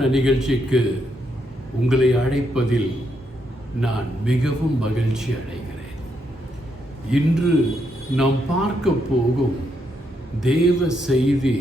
சிறப்பான நிகழ்ச்சிக்கு உங்களை அழைப்பதில் நான் மிகவும் மகிழ்ச்சி அடைகிறேன். இன்று நாம் பார்க்க போகும் தேவ செய்தி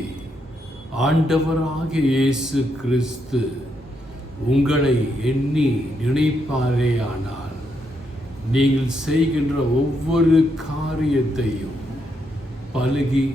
ஆண்டவராகிய இயேசு கிறிஸ்து உங்களை எண்ணி நினைப்பாரேயானால் நீங்கள் செய்கின்ற ஒவ்வொரு காரியத்தையும் பழுகி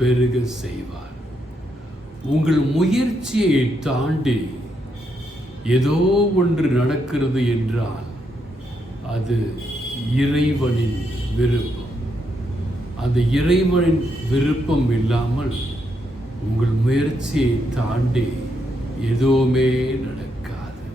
பெருக செய்வார். உங்கள் முயற்சியை தாண்டி ஏதோ ஒன்று நடக்கிறது என்றால் அது இறைவனின் விருப்பம். அந்த இறைவனின் விருப்பம் இல்லாமல் உங்கள் முயற்சியை தாண்டி எதுவுமே நடக்காது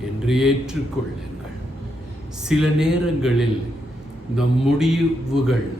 என்று ஏற்றுக்கொள்ளுங்கள். சில நேரங்களில் நம் முடிவுகள்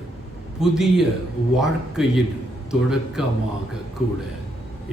புதிய வாழ்க்கையின் தொடக்கமாக கூட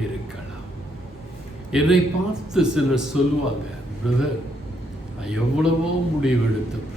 இருக்கலாம். என்னை பார்த்து சிலர் சொல்லுவாங்க பிரதர் நான் எவ்வளவோ முடிவெடுத்தேன்.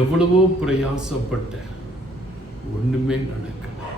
எவ்வளவோ பிரயாசப்பட்டேன். ஒன்றுமே நடக்கல.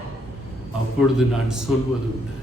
அப்பொழுது நான் சொல்வது உண்டு.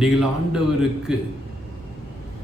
நீங்கள் ஆண்டவருக்கு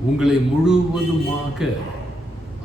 உங்களை முழுவதுமாக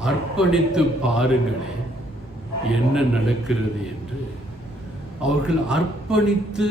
அர்ப்பணித்து பாருங்களேன் என்ன நடக்கிறது என்று. அவர்கள் அர்ப்பணித்து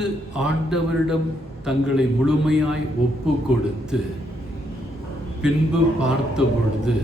ஆண்டவரிடம் தங்களை முழுமையாய் ஒப்பு கொடுத்து பின்பு பார்த்த பொழுது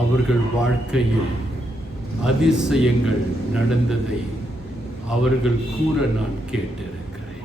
அவர்கள் வாழ்க்கையில் அதிசயங்கள் நடந்ததை அவர்கள் கூற நான் கேட்டிருக்கிறேன்.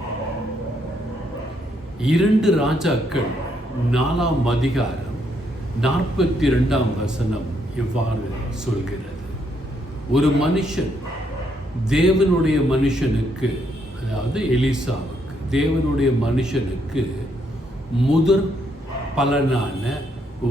இரண்டு ராஜாக்கள் நாலாம் அதிகாரம் நாற்பத்தி ரெண்டாம் வசனம் இவ்வாறு சொல்கிறது. ஒரு மனுஷன் தேவனுடைய மனுஷனுக்கு அதாவது எலிசாவுக்கு தேவனுடைய மனுஷனுக்கு முதற் பலனான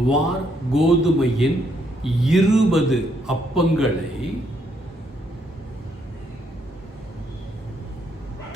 வார் கோதுமையின் இருபது அப்பங்களை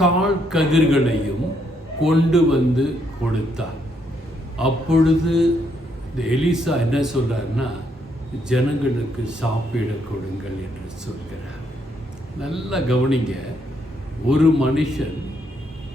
தாழ் கதிர்களையும் கொண்டு வந்து கொடுத்தார். அப்பொழுது இந்த எலிசா என்ன சொல்றாருன்னா ஜனங்களுக்கு சாப்பிட கொடுங்கள் என்று சொல்கிறார். நல்லா கவனிங்க ஒரு மனுஷன்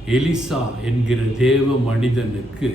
எலிசா என்கிற தேவ மனிதனுக்கு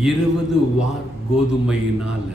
இருபது வார் கோதுமையினால்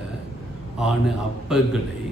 ஆன அப்பங்களை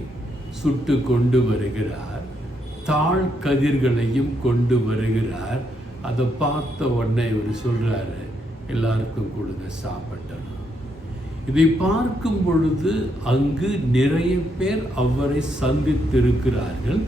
சுட்டு கொண்டு வருகிறார். தாழ் கதிர்களையும் கொண்டு வருகிறார். அதை பார்த்த உடனே இவர் சொல்கிறாரு எல்லாருக்கும் கொடுங்க சாப்பிட்டணும் இதை பார்க்கும் பொழுது அங்கு நிறைய பேர் அவரை சந்தித்திருக்கிறார்கள்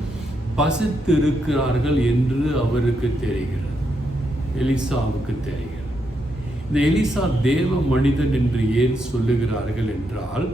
பசித்திருக்கிறார்கள் என்று அவருக்கு தெரிகிறது. எலிசாவுக்கு தெரிகிறது. இந்த எலிசா தேவ மனிதன் என்று ஏன் சொல்லுகிறார்கள் என்றால்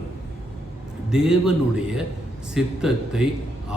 தேவனுடைய சித்தத்தை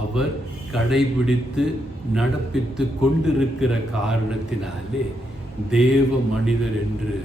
அவர் கடைபிடித்து நடப்பித்து கொண்டிருக்கிற காரணத்தினாலே தேவ மனிதர் என்று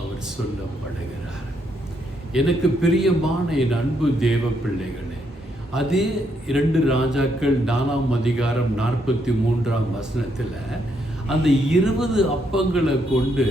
அவர் சொல்லப்படுகிறார். எனக்கு பிரியமான என் அன்பு தேவ பிள்ளைகளே அதே இரண்டு ராஜாக்கள் நாலாம் அதிகாரம் நாற்பத்தி மூன்றாம் வசனத்தில் அந்த இருபது அப்பங்களை கொண்டு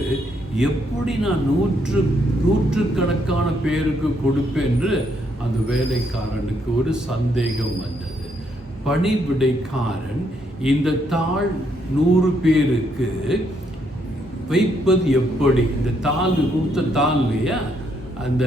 எப்படி நான் நூற்று நூற்றுக்கணக்கான பேருக்கு கொடுப்பேன் என்று அந்த வேலைக்காரனுக்கு ஒரு சந்தேகம் வந்தது. பணிவிடைக்காரன் இந்த தாள் நூறு பேருக்கு வைப்பது எப்படி? இந்த தாள் கொடுத்த தாள் இல்லையா? அந்த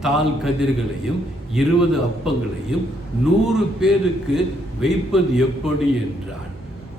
தாள் கதிர்களையும் இருபது அப்பங்களையும் நூறு பேருக்கு வைப்பது எப்படி என்றார்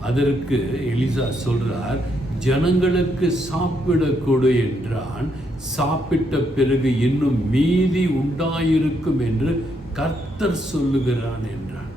அதற்கு எலிசா சொல்றார் ஜனங்களுக்கு சாப்பிட கொடு என்றான். சாப்பிட்ட பிறகு இன்னும் மீதி உண்டாயிருக்கும் என்று கர்த்தர் சொல்லுகிறான் என்றான்.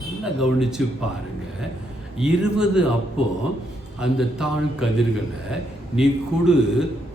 நல்லா கவனிச்சு பாருங்க. இருபது அப்போ அந்த தாழ் கதிர்களை நீ கொடு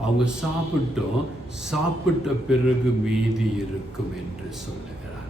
அவங்க சாப்பிட்டோம் சாப்பிட்ட பிறகு மீதி இருக்கும் என்று சொல்லுகிறார்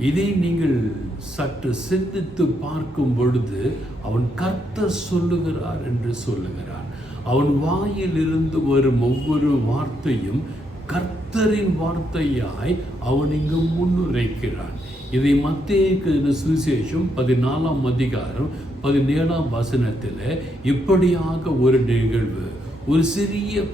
இதை நீங்கள் சற்று சிந்தித்து பார்க்கும் பொழுது அவன் கர்த்தர் சொல்லுகிறார் என்று சொல்லுகிறான். அவன் வாயிலிருந்து வரும் ஒவ்வொரு வார்த்தையும் கர்த்தரின் வார்த்தையாய் அவன் இங்கு முன்னுரைக்கிறான். இதை மத்திய சுவிசேஷம் பதினாலாம் அதிகாரம் பதினேழாம் வசனத்தில் இப்படியாக ஒரு நிகழ்வு. ஒரு சிறிய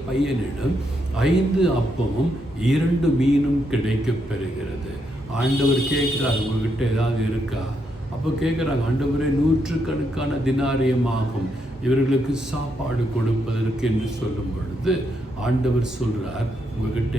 பையனிடம் ஐந்து அப்பமும் இரண்டு மீனும் கிடைக்கப் பெறுகிறது. ஆண்டவர் கேட்குறார் உங்ககிட்ட ஏதாவது இருக்கா? அப்போ கேட்குறாங்க ஆண்டவரே நூற்றுக்கணக்கான தினாரியமாகும். இவர்களுக்கு சாப்பாடு கொடுப்பதற்கு என்று சொல்லும் பொழுது ஆண்டவர் சொல்கிறார் உங்ககிட்ட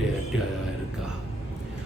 இருக்கா?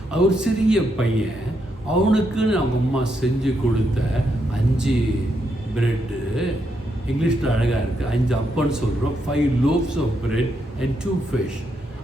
அவர் சிறிய பையன் அவனுக்குன்னு அவங்க அம்மா செஞ்சு கொடுத்த அஞ்சு பிரெட்டு இங்கிலீஷில் அழகாக இருக்குது அஞ்சு அப்பன்னு சொல்கிறோம் five loafs of bread and two fish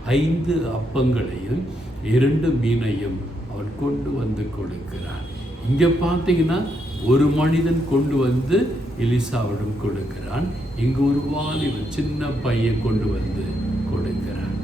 ஐந்து அப்பங்களையும் இரண்டு மீனையும் அவன் கொண்டு வந்து கொடுக்கிறான். இங்கே பார்த்தீங்கன்னா ஒரு மனிதன் கொண்டு வந்து எலிசாவிடம் கொடுக்கிறான். இங்கு ஒரு வாலிபன் சின்ன பையன் கொண்டு வந்து கொடுக்கிறான்.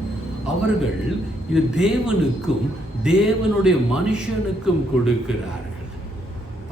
அவர்கள் இது தேவனுக்கும் தேவனுடைய மனுஷனுக்கும் கொடுக்கிறார்கள்.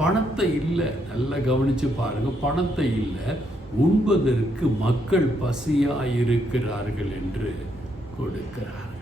பணத்தை இல்லை நல்லா கவனித்து பாருங்க பணத்தை இல்லை உண்பதற்கு மக்கள் பசியாயிருக்கிறார்கள் என்று கொடுக்கிறார்கள்.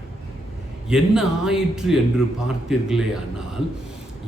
என்ன ஆயிற்று என்று பார்த்தீர்களே ஆனால்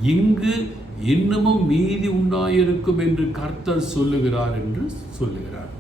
இங்கு இன்னமும் மீதி உண்டாயிருக்கும் என்று கர்த்தர் சொல்லுகிறார் என்று சொல்லுகிறார்.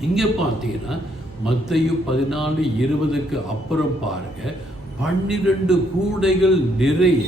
இங்கே பார்த்தீங்கன்னா மத்தையும் பதினாலு இருபதுக்கு அப்புறம் பாருங்க பன்னிரண்டு கூடைகள் நிறைய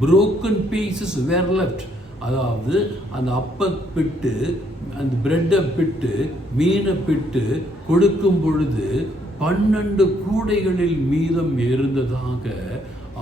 புரோக்கன் பீசஸ் வேர் லெஃப்ட் அதாவது அந்த அப்ப பிட்டு அந்த பிரெட்டை பிட்டு மீனை பிட்டு கொடுக்கும் பொழுது பன்னெண்டு கூடைகளில் மீதம் இருந்ததாக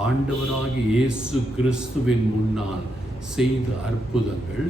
ஆண்டவராகி இயேசு கிறிஸ்துவின் முன்னால் செய்த அற்புதங்கள்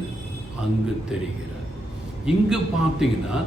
அங்கு தெரிகிறது. இங்கு பார்த்தீங்கன்னா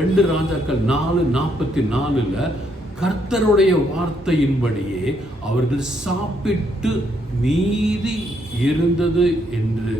ரெண்டு ராஜாக்கள் நாலு நாற்பத்தி நாலுல கர்த்தருடைய வார்த்தையின்படியே அவர்கள் சாப்பிட்டு மீதி இருந்தது என்று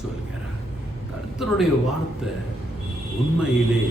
சொல்கிறார். கர்த்தருடைய வார்த்தை உண்மையிலே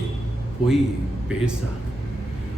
பொய் பேசாது.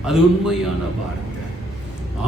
அது உண்மையான வார்த்தை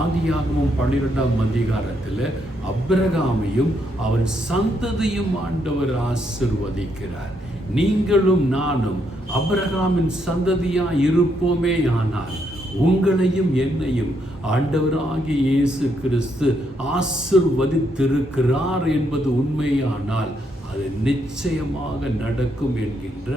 ஆதியாகமும் பன்னிரெண்டாம் அதிகாரத்தில் அப்ரகாமையும் அவன் சந்ததியும் ஆண்டவர் ஆசிர்வதிக்கிறார். நீங்களும் நானும் அப்ரகாமின் சந்ததியா இருப்போமே ஆனால் உங்களையும் என்னையும் ஆண்டவராகிய இயேசு கிறிஸ்து ஆசிர்வதித்திருக்கிறார் என்பது உண்மையானால் அது நிச்சயமாக நடக்கும் என்கின்ற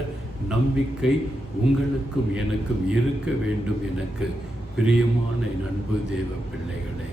நம்பிக்கை உங்களுக்கும் எனக்கும் இருக்க வேண்டும் எனக்கு. பிரியமான என் அன்பு தேவ பிள்ளைகளே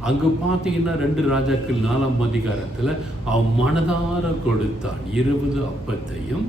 அங்கே பார்த்தீங்கன்னா ரெண்டு ராஜாக்கள் நாலாம் அதிகாரத்தில் அவன் மனதார கொடுத்தான். இருபது அப்பத்தையும்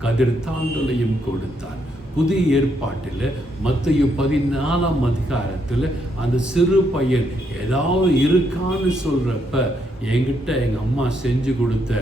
கதிர்த்தாண்டலையும் கொடுத்தான். புதிய ஏற்பாட்டில் மத்திய பதினாலாம் அதிகாரத்தில் அந்த சிறு பையன் ஏதாவது இருக்கான்னு சொல்கிறப்ப என்கிட்ட எங்கள் அம்மா செஞ்சு கொடுத்த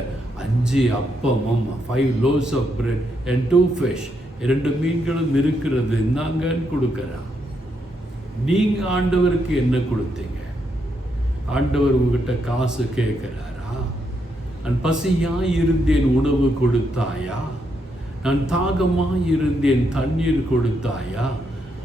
அஞ்சு அப்பமும் five loaves of bread and two fish இரண்டு மீன்களும் இருக்கிறது. இந்தாங்கன்னு கொடுக்குறான் நீங்கள் ஆண்டவருக்கு என்ன கொடுத்தீங்க? ஆண்டவர் உங்ககிட்ட காசு கேட்குறாரா? நான் பசியாய் இருந்தேன் உணவு கொடுத்தாயா? நான் தாகமாய் இருந்தேன் தண்ணீர் கொடுத்தாயா?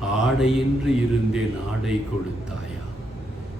ஆடையின்றி இருந்தேன் ஆடை கொடுத்த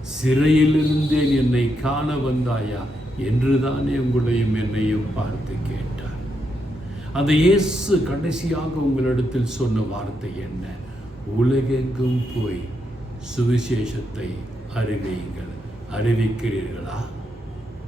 சிறையிலிருந்தேன் என்னை காண வந்தாயா? என்றுதானே உங்களையும் என்னையும் பார்த்து கேட்டார். அந்த இயேசு கடைசியாக உங்களிடத்தில் சொன்ன வார்த்தை என்ன? உலகெங்கும் போய் சுவிசேஷத்தை அறிவியுங்கள். அறிவிக்கிறீர்களா?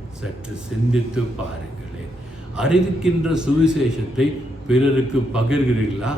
சற்று சிந்தித்து பாருங்களேன். அறிவிக்கின்ற சுவிசேஷத்தை பிறருக்கு பகிர்கிறீர்களா?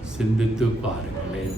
சிந்தித்து பாருங்களேன்.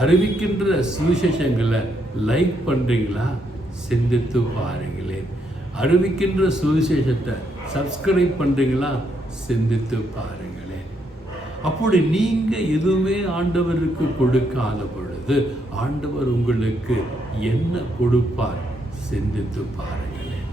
அறிவிக்கின்ற சுவிசேஷங்களை லைக் பண்ணுறீங்களா சிந்தித்து பாருங்களேன். அறிவிக்கின்ற சுவிசேஷத்தை சப்ஸ்கிரைப் பண்ணுறீங்களா சிந்தித்து பாருங்களேன். அப்படி நீங்கள் எதுவுமே ஆண்டவருக்கு கொடுக்காத பொழுது ஆண்டவர் உங்களுக்கு என்ன கொடுப்பார்? சிந்தித்து பாருங்களேன்.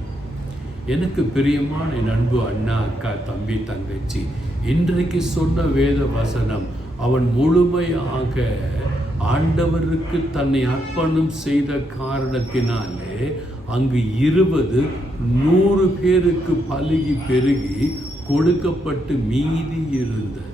எனக்கு பிரியமான என் அன்பு அண்ணா அக்கா தம்பி தங்கச்சி இன்றைக்கு சொன்ன வேத வசனம் அவன் முழுமையாக ஆண்டவருக்கு தன்னை அர்ப்பணம் செய்த காரணத்தினாலே அங்கு இருபது நூறு பேருக்கு பழுகி பெருகி கொடுக்கப்பட்டு மீதி இருந்தது.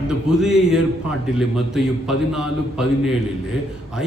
இந்த புதிய ஏற்பாட்டிலே மத்திய பதினாலு பதினேழிலே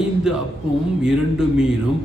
ஐந்து அப்பமும் இரண்டு மீனும்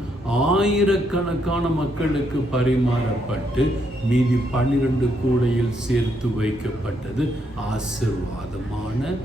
ஆயிரக்கணக்கான மக்களுக்கு பரிமாறப்பட்டு மீதி பன்னிரண்டு கூடையில் சேர்த்து வைக்கப்பட்டது. ஆசிர்வாதமான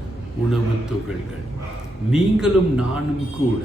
உணவு துகள்கள் நீங்களும் நானும் கூட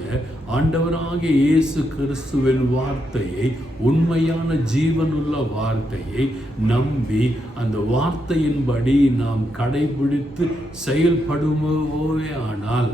ஆண்டவராகிய இயேசு கிறிஸ்துவின் வார்த்தையை உண்மையான ஜீவனுள்ள வார்த்தையை நம்பி அந்த வார்த்தையின்படி நாம் கடைபிடித்து செயல்படுவோமே ஆனால்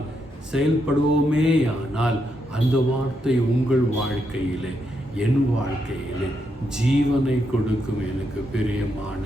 செயல்படுவோமே ஆனால் அந்த வார்த்தை உங்கள் வாழ்க்கையிலே என் வாழ்க்கையிலே ஜீவனை கொடுக்கும் எனக்கு பிரியமான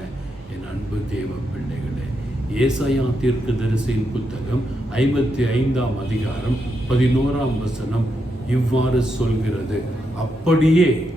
என் அன்பு தேவ பிள்ளைகளே. ஏசாயா தீர்க்க தரிசியின் புத்தகம் ஐம்பத்தி ஐந்தாம் அதிகாரம் பதினோராம் வசனம் இவ்வாறு சொல்கிறது. அப்படியே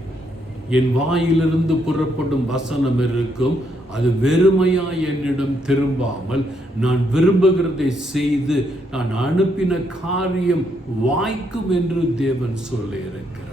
என் வாயிலிருந்து புறப்படும் வசனம் இருக்கும். அது வெறுமையா என்னிடம் திரும்பாமல் நான் விரும்புகிறதை செய்து நான் அனுப்பின காரியம் வாய்க்கும் என்று தேவன் சொல்லியிருக்கிறார்.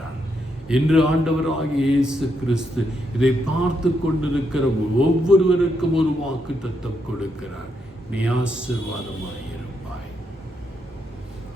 என்று ஆண்டவராக ஆண்டவராகிய இயேசு கிறிஸ்து இதை பார்த்து கொண்டிருக்கிற ஒவ்வொருவருக்கும் ஒரு வாக்கு தத்தம் கொடுக்கிறார். நீ ஆசிர்வாதமாயிருப்பாய்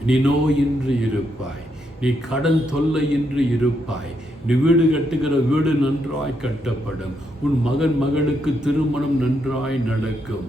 நீ நோயின்றி இருப்பாய். நீ கடன் தொல்லையின்றி இருப்பாய். நீ வீடு கட்டுகிற வீடு நன்றாய் கட்டப்படும். உன் மகன் மகளுக்கு திருமணம் நன்றாய் நடக்கும்.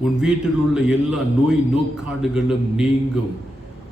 உன் வீட்டில் உள்ள எல்லா நோய் நோக்காடுகளும் நீங்கும்.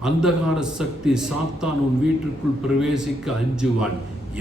அந்தகார சக்தி சாத்தான் உன் வீட்டிற்குள் பிரவேசிக்க அஞ்சுவான்.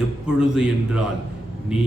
எப்பொழுது என்றால் நீ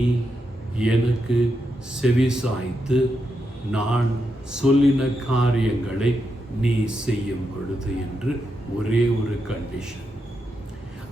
எனக்கு செவிசாய்த்து நான் சொல்லின காரியங்களை நீ செய்யும் பொழுது என்று ஒரே ஒரு கண்டிஷன்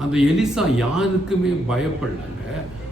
அந்த எலிசா யாருக்குமே பயப்படலைங்க.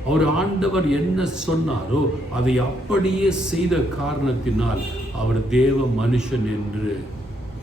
அவர் ஆண்டவர் என்ன சொன்னாரோ அதை அப்படியே செய்த காரணத்தினால் அவர் தேவ மனுஷன் என்று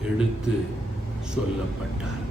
எடுத்து சொல்லப்பட்டார்.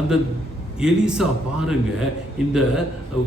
அந்த எலிசா பாருங்க இந்த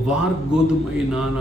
வார் கோதுமையினான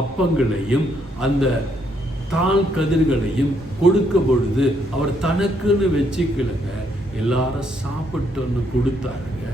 அப்பங்களையும் அந்த தாள் கதிர்களையும் கொடுக்க பொழுது அவர் தனக்குன்னு வச்சுக்கலங்க எல்லாரும் சாப்பிட்டோன்னு கொடுத்தாருங்க.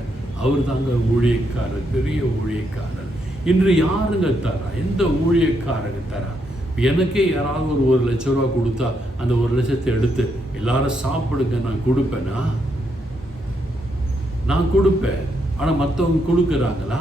அவர் தாங்க ஊழியக்காரர் பெரிய ஊழியக்காரர். இன்று யாருங்க தரா? எந்த ஊழியக்காரங்க தரா? எனக்கே யாராவது ஒரு ஒரு லட்ச ரூபா கொடுத்தா அந்த ஒரு லட்சத்தை எடுத்து எல்லாரும் சாப்பிடுங்க நான் கொடுப்பேனா? நான் கொடுப்பேன். ஆனால் மற்றவங்க கொடுக்குறாங்களா?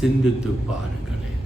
சிந்தித்து பாருங்களேன்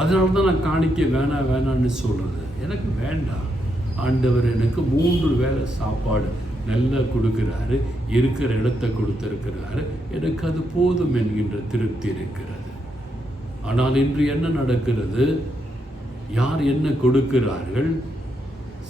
அதனால தான் நான் காணிக்க வேணாம் வேணான்னு சொல்கிறது எனக்கு வேண்டாம். ஆண்டவர் எனக்கு மூன்று வேலை சாப்பாடு நல்லா கொடுக்குறாரு. இருக்கிற இடத்த கொடுத்துருக்கிறாரு. எனக்கு அது போதும் என்கின்ற திருப்தி இருக்கிறது. ஆனால் இன்று என்ன நடக்கிறது? யார் என்ன கொடுக்கிறார்கள்?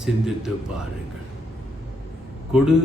சிந்தித்து பாருங்கள். கொடு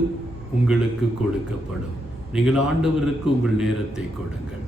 உங்களுக்கு கொடுக்கப்படும். நீங்கள் ஆண்டவருக்கு உங்கள் நேரத்தை கொடுங்கள்.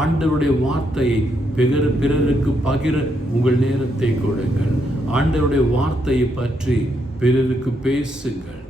ஆண்டவருடைய வார்த்தையை பிற பிறருக்கு பகிர உங்கள் நேரத்தை கொடுங்கள். ஆண்டவருடைய வார்த்தையை பற்றி பிறருக்கு பேசுங்கள்.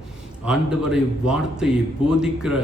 ஆண்டவரை வார்த்தையை போதிக்கிற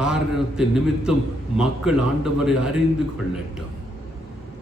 காரணத்தை நிமித்தம் மக்கள் ஆண்டவரை அறிந்து கொள்ளட்டும்.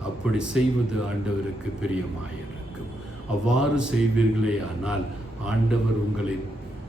அப்படி செய்வது ஆண்டவருக்கு பிரியமாயிருக்கும். அவ்வாறு செய்வீர்களே ஆனால் ஆண்டவர் உங்களை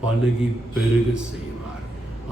பழுகி பெருக செய்யும்.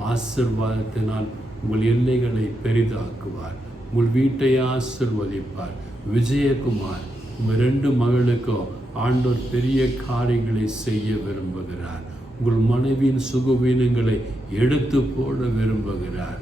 ஆசிர்வாதத்தினால் உங்கள் எல்லைகளை பெரிதாக்குவார். உங்கள் வீட்டை ஆசிர்வதிப்பார். விஜயகுமார் உங்கள் ரெண்டு மகளுக்கும் ஆண்டோர் பெரிய காரியங்களை செய்ய விரும்புகிறார். உங்கள் மனைவியின் சுகவீனங்களை எடுத்து போட விரும்புகிறார்.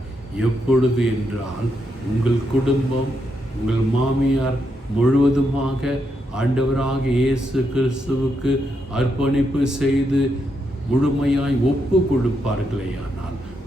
எப்பொழுது என்றால் உங்கள் குடும்பம் உங்கள் மாமியார் முழுவதுமாக ஆண்டவராக இயேசு கிறிஸ்துவுக்கு அர்ப்பணிப்பு செய்து முழுமையாய் ஒப்பு கொடுப்பார்களேயானால்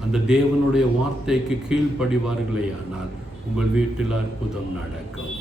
அந்த தேவனுடைய வார்த்தைக்கு கீழ்ப்படிவார்களே ஆனால் உங்கள் வீட்டில் அற்புதம் நடக்கும்.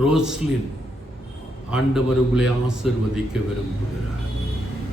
ரோஸ்லின் ஆண்டவர் உங்களை ஆசிர்வதிக்க விரும்புகிறார்.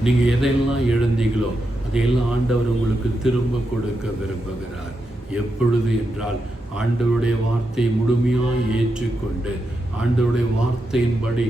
நீங்கள் எதையெல்லாம் இழந்தீங்களோ அதையெல்லாம் ஆண்டவர் உங்களுக்கு திரும்ப கொடுக்க விரும்புகிறார். எப்பொழுது என்றால் ஆண்டவருடைய வார்த்தையை முழுமையாக ஏற்றுக்கொண்டு ஆண்டவருடைய வார்த்தையின்படி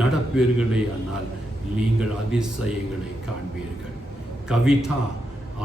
நடப்பீர்களே ஆனால் நீங்கள் அதிசயங்களை காண்பீர்கள். கவிதா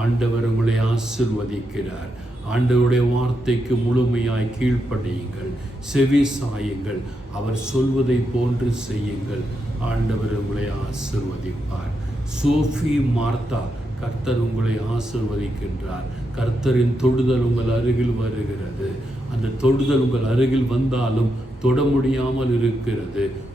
ஆண்டவர் உங்களை ஆசிர்வதிக்கிறார். ஆண்டவருடைய வார்த்தைக்கு முழுமையாய் கீழ்ப்படியுங்கள் செவி சாயுங்கள் அவர் சொல்வதை போன்று செய்யுங்கள். ஆண்டவர் உங்களை ஆசிர்வதிப்பார். சோஃபி மார்த்தா கர்த்தர் உங்களை ஆசிர்வதிக்கின்றார். கர்த்தரின் தொடுதல் உங்கள் அருகில் வருகிறது. அந்த தொடுதல் உங்கள் அருகில் வந்தாலும் தொட முடியாமல் இருக்கிறது.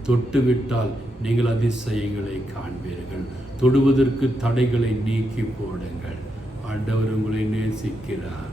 தொட்டுவிட்டால் நீங்கள் அதிசயங்களை காண்பீர்கள். தொடுவதற்கு தடைகளை நீக்கி போடுங்கள். ஆண்டவர் உங்களை நேசிக்கிறார்.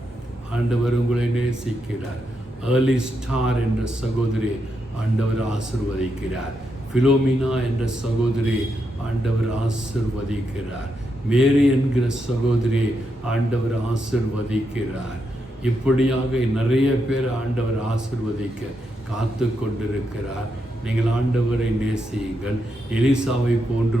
ஆண்டவர் உங்களை நேசிக்கிறார். ஏர்லி ஸ்டார் என்ற சகோதரி ஆண்டவர் ஆசிர்வதிக்கிறார். பிலோமினா என்ற சகோதரி ஆண்டவர் ஆசிர்வதிக்கிறார். மேரி என்கிற சகோதரி ஆண்டவர் ஆசிர்வதிக்கிறார். இப்படியாக நிறைய பேர் ஆண்டவர் ஆசிர்வதிக்க காத்து கொண்டிருக்கிறார் நீங்கள் ஆண்டவரை நேசியுங்கள் எலிசாவை போன்று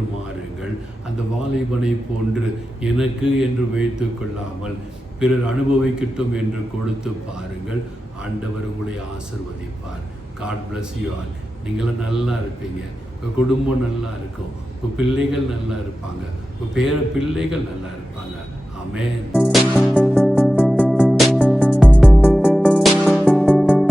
மாறுங்கள் அந்த வாலிபனை போன்று எனக்கு என்று வைத்து கொள்ளாமல் பிறர் அனுபவிக்கட்டும் என்று கொடுத்து பாருங்கள். ஆண்டவர் உங்களை ஆசிர்வதிப்பார். காட் பிளஸ் யூ ஆல் நீங்களும் நல்லா இருப்பீங்க. உங்கள் குடும்பம் நல்லா இருக்கும். உங்கள் பிள்ளைகள் நல்லா இருப்பாங்க. உங்கள் பேர பிள்ளைகள் நல்லா இருப்பாங்க. அமேன்